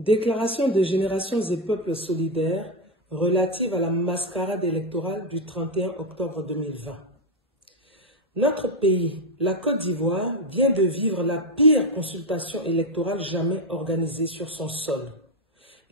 Déclaration de Générations et Peuples Solidaires relative à la mascarade électorale du 31 octobre 2020. Notre pays, la Côte d'Ivoire, vient de vivre la pire consultation électorale jamais organisée sur son sol.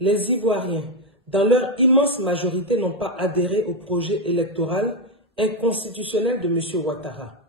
Les Ivoiriens, dans leur immense majorité, n'ont pas adhéré au projet électoral inconstitutionnel de M. Ouattara.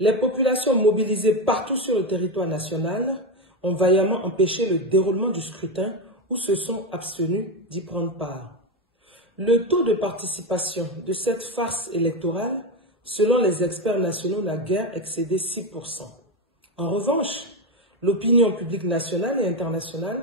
Les populations mobilisées partout sur le territoire national ont vaillamment empêché le déroulement du scrutin ou se sont abstenus d'y prendre part. Le taux de participation de cette farce électorale, selon les experts nationaux, n'a guère excédé 6%. En revanche, l'opinion publique nationale et internationale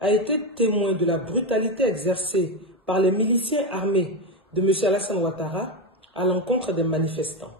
a été témoin de la brutalité exercée par les miliciens armés de M. Alassane Ouattara à l'encontre des manifestants.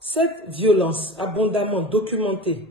Cette violence abondamment documentée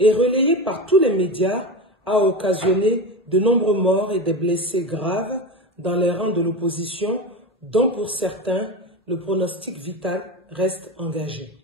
et relayée par tous les médias a occasionné de nombreux morts et des blessés graves dans les rangs de l'opposition, dont pour certains, le pronostic vital reste engagé.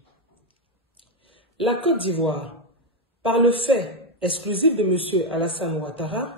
La Côte d'Ivoire, par le fait exclusif de M. Alassane Ouattara,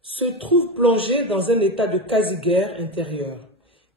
se trouve plongée dans un état de quasi-guerre intérieure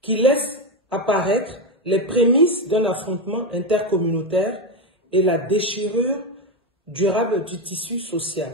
qui laisse apparaître les prémices d'un affrontement intercommunautaire et la déchirure durable du tissu social.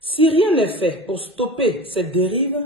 Si rien n'est fait pour stopper cette dérive,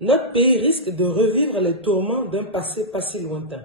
notre pays risque de revivre les tourments d'un passé pas si lointain.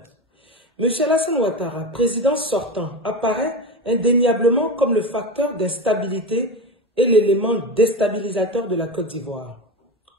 M. Alassane Ouattara, président sortant, apparaît indéniablement comme le facteur d'instabilité et l'élément déstabilisateur de la Côte d'Ivoire.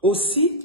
Aussi,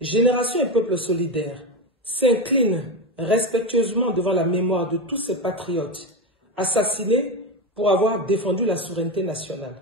Génération et Peuple solidaire s'incline respectueusement devant la mémoire de tous ces patriotes assassinés pour avoir défendu la souveraineté nationale.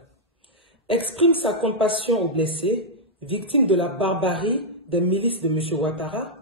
Exprime sa compassion aux blessés, victimes de la barbarie des milices de M. Ouattara.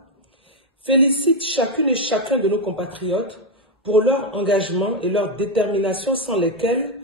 Félicite chacune et chacun de nos compatriotes pour leur engagement et leur détermination sans lesquels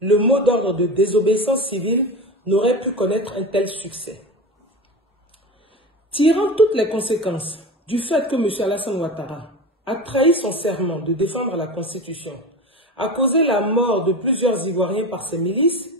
le mot d'ordre de désobéissance civile n'aurait pu connaître un tel succès. Tirant toutes les conséquences du fait que M. Alassane Ouattara a trahi son serment de défendre la Constitution, a causé la mort de plusieurs Ivoiriens par ses milices,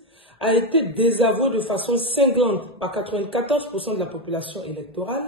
a été désavoué de façon cinglante par 94% de la population électorale,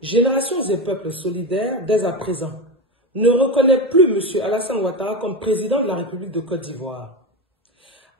Générations et Peuples Solidaires, dès à présent, ne reconnaît plus M. Alassane Ouattara comme président de la République de Côte d'Ivoire.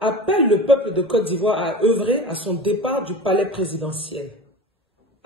Appelle le peuple de Côte d'Ivoire à œuvrer à son départ du palais présidentiel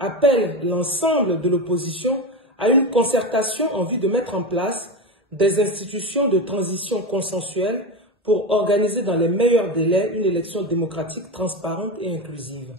appelle l'ensemble de l'opposition à une concertation en vue de mettre en place des institutions de transition consensuelle pour organiser dans les meilleurs délais une élection démocratique transparente et inclusive.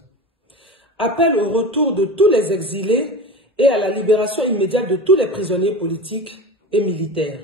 Appelle au retour de tous les exilés et à la libération immédiate de tous les prisonniers politiques et militaires.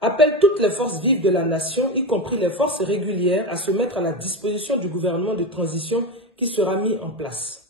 Appelle toutes les forces vives de la nation, y compris les forces régulières, à se mettre à la disposition du gouvernement de transition qui sera mis en place.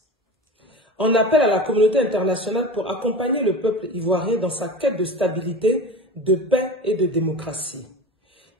On appelle à la communauté internationale pour accompagner le peuple ivoirien dans sa quête de stabilité, de paix et de démocratie.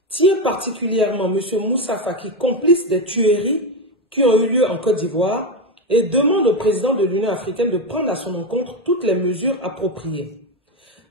Tient particulièrement M. Moussa Faki, complice des tueries qui ont eu lieu en Côte d'Ivoire, et demande au président de l'Union africaine de prendre à son encontre toutes les mesures appropriées.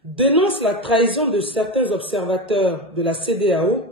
Dénonce la trahison de certains observateurs de la CDAO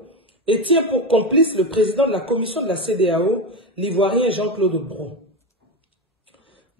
et tient pour complice le président de la commission de la CDAO, l'ivoirien Jean-Claude Bron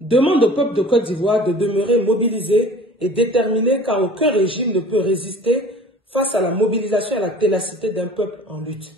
demande au peuple de Côte d'Ivoire de demeurer mobilisé et déterminé car aucun régime ne peut résister face à la mobilisation et à la ténacité d'un peuple en lutte.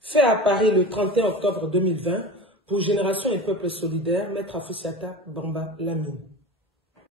Fait à Paris le 31 octobre 2020 pour Génération et Peuple Solidaire, Maître Afusiata Bamba Lamine.